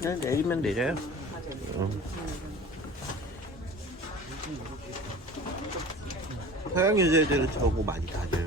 그냥 내리면 내려요. 어. 서양 여자애들은 저거 많이 있잖아.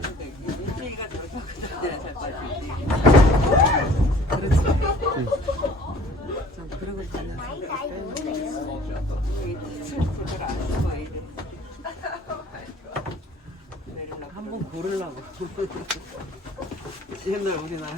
한번 고르려고. 옛날 우리나라.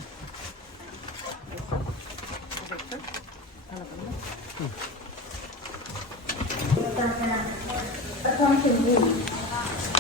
Attention please.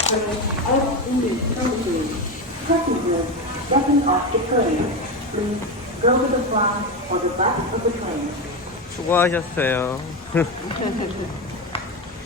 Train S-E-23 passengers getting off the train. Please go to the front or the back of the train. 수고하셨어요.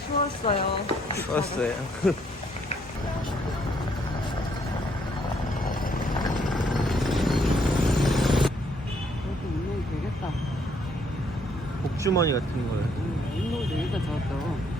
추웠어요. 좋았어요. 그것도 운동이 되겠다. 복주머니 같은 거요. 응, 운동이 되겠다, 저것도.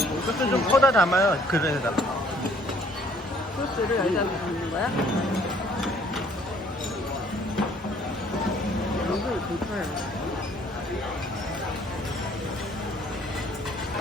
이것도 좀 퍼다 담아요. 그릇에다가. 소스를 여기다 붓는 거야?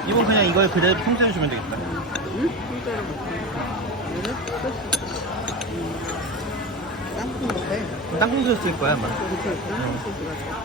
이거 그냥 이걸 그대로 통째로 주면 되겠다. 응? 진짜로 먹고. 얘를 소스. 땅콩 같아. 땅콩 소스일 거야 아마. 그렇죠. 땅콩 소스 같아.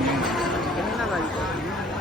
이게 하나가 있거든요.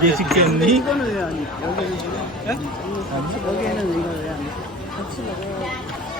이게 직겠니? 이거는 왜안 있어? 여기는 지금 여기에는 이거 왜안 있어? 같이 먹어.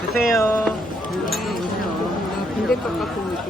드세요. 보세요. 빈대떡 같은 느낌.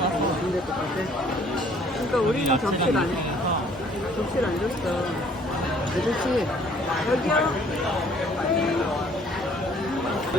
어, 빈대떡 같아. 그러니까 우리는 접시를 안 접시를 안 줬어. 아저씨 여기요. 왜?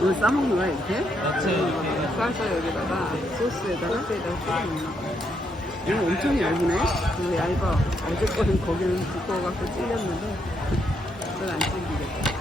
이거 싸먹는 거야 이렇게? 쌀쌀 여기다가 소스에다가 뼈에다가 찍어 먹는 거. 이거 엄청 얇으네. 그거 얇아. 어제 거는 거기는 두꺼워갖고 찔렸는데 그건 안 찔리겠다.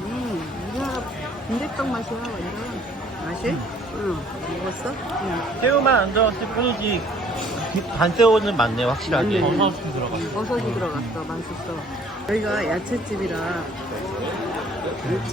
음, 우리나라 빈대떡 맛이야 완전. 맛이? 응. 먹었어? 응. 새우만 안 들어갔을 뿐이지 반새우는 맞네 확실하게. 맞네. 버섯이 들어갔어. 버섯이 들어갔어. 맛있어. 여기가 야채집이라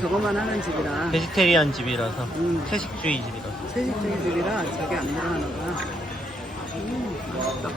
저거만 하는 집이라 베지테리안 집이라서 음. 채식주의 집이라서. 채식주의 집이라 저게 안 들어가나 봐. 음, 맛있다.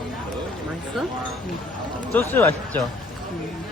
맛있어? 소스 맛있죠? 음.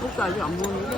소스 아직 안 먹었는데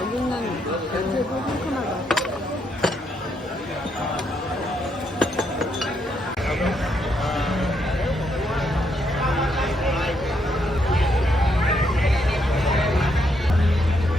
여기는 야채도 상큼하다.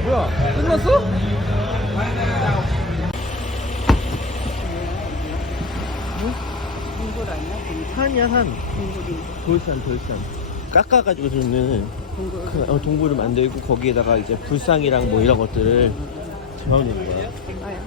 뭐야? 끝났어? 동굴 아니야? 동굴이. 돌산 돌산. 깎아가지고 주는 동굴. 그, 어, 동굴을 만들고 거기에다가 이제 불상이랑 뭐 이런 것들을 재워놓을 거야. 아야.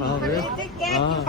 아 그래? 아.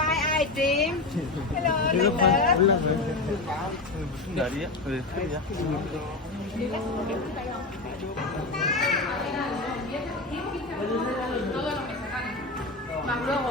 올라가 올라가. 무슨 날이야? 그래 큰일이야.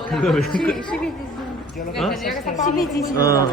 그거 왜? 그- 12지신 어?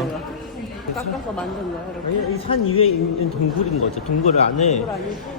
깎아서 만든 거야, 이렇게. 아니 이산 위에 있는 동굴인 거죠. 동굴 안에?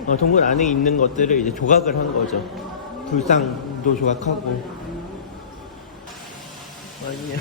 어, 동굴 안에 있는 것들을 이제 조각을 한 거죠. 불상도 조각하고. 아니야.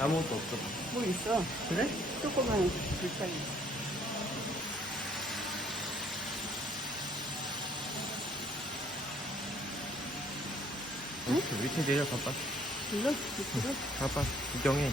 아무것도 없어. 뭐 있어? 그래? 조그만 불쌍 해. 밑에 내려 봐봐. 이거? 이거? 봐봐. 구경해.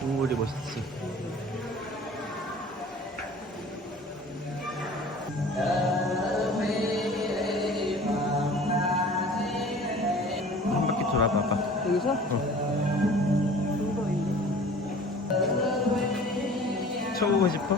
동굴이 멋있지. 한 바퀴 돌아봐봐. 여기서? 어. 쳐보고 싶어?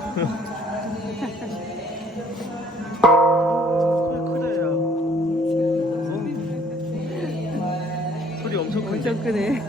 소리 크다야. 소리 엄청 크지? 엄청 크네.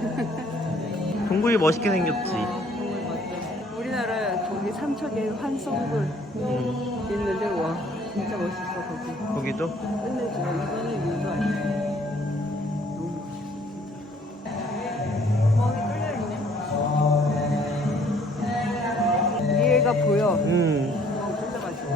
동굴이 멋있게 생겼지. 우리나라 저기 삼척에 환성굴 음. 있는데 와 진짜 멋있어 거기. 거기도? 끝내줘. 보여. 음. 어, 뜯어가지고.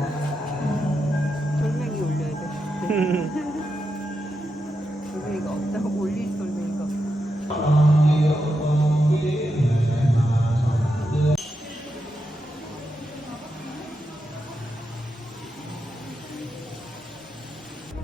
돌멩이 올려야 돼. 돌멩이가 없다고 올릴 돌멩이가.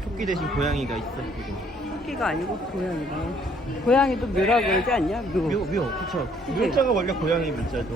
토끼 대신 고양이가 있어. 여기. 토끼가 아니고 고양이네. 고양이도 묘라고 그러지 않냐? 묘. 묘, 묘, 그쵸. 그치? 묘자가 원래 고양이 묘자죠.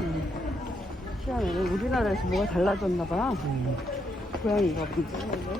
음. 희한해. 우리나라에서 뭐가 달라졌나 봐. 음. 고양이가 문제인데.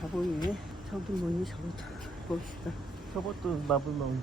다 보이네. 저기 뭐니 저것도 봅시다. 저것도 마블 마운틴.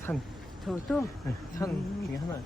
산. 저것도 네, 산 중에 하나.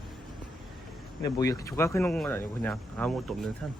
근데 뭐 이렇게 조각해 놓은 건 아니고 그냥 아무것도 없는 산.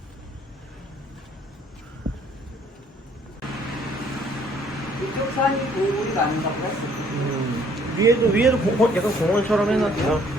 이쪽 산이 동물이 많은가 보다. 음, 위에도 위에도 공, 약간 공원처럼. 이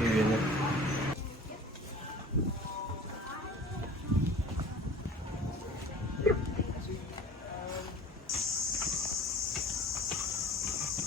위에는.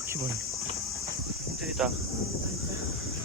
기분 힘들다.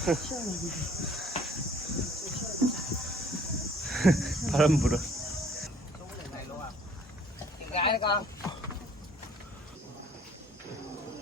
바람 불어.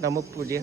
나무 뿌리야?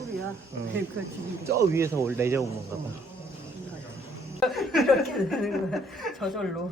응. 지금 저 위에서 올 내려온 건가 봐. 이렇게 되는 거야. 저절로.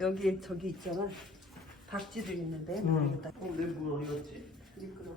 여기 저기 있잖아. 박쥐도 있는데. 모르겠다. 어, 내 물 어디 갔지? 미끄러.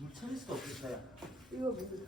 물 찾을 수가 없겠어요. 이거 무슨?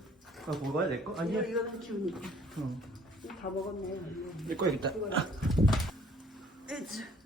아, 먹어야 될 거? 아니야. 이거는 기운이고. 응. 다 먹었네. 내 거야겠다. 에이치. 됐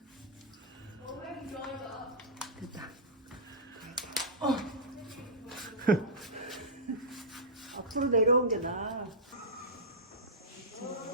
앞으로 내려온 게 나아.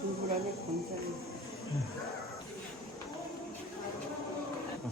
동굴 안에 공장이.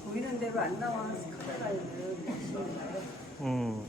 보이는 대로 안 나와. 카메라에는 열심히 나요. 응.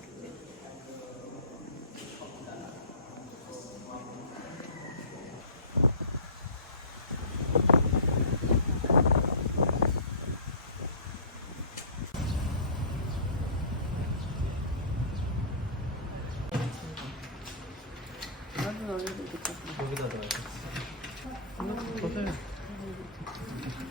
나도 너네도 이렇게 여기다 넣어. 저도.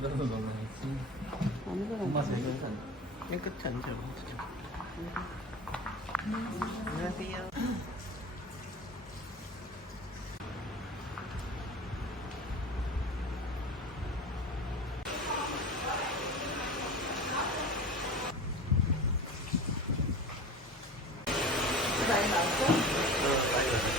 나도 넣어야지. 아무거나. 맛을 맨 끝에 앉아. 안녕하세요.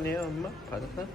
시원해요, 엄마? 받았어?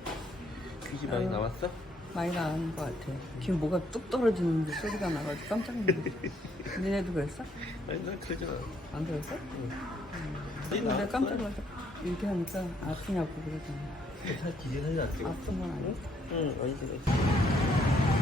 귀지 많이 나왔어? 많이 나는 것 같아. 지금 뭐가 뚝 떨어지는데 소리가 나가지고 깜짝 놀랐어. 니네도 그랬어? 아니, 난 그러진 않아. 안 그랬어? 많이 근데 나왔어요. 깜짝 놀랐어. 이렇게 하니까 아프냐고 그러잖아. 살 사진 안 찍어. 아픈 건 아니야? 응, 어디 찍었어?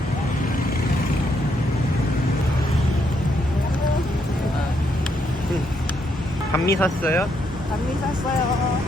감미 샀어요? 감미 샀어요.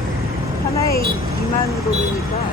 하나에 2만 돌이니까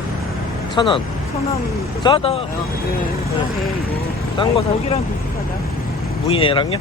천 원. 천 원. 싸다. 네, 싸네 이거. 싼거 사- 거기랑 비슷하다. 무인애랑요?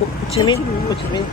호, 호치민? 호치민?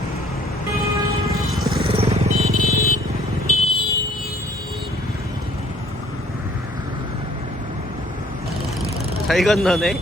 잘 건너네.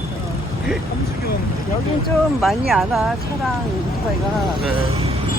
여긴 좀 많이 안 와. 차랑 오토바이가 네.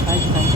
많이 다니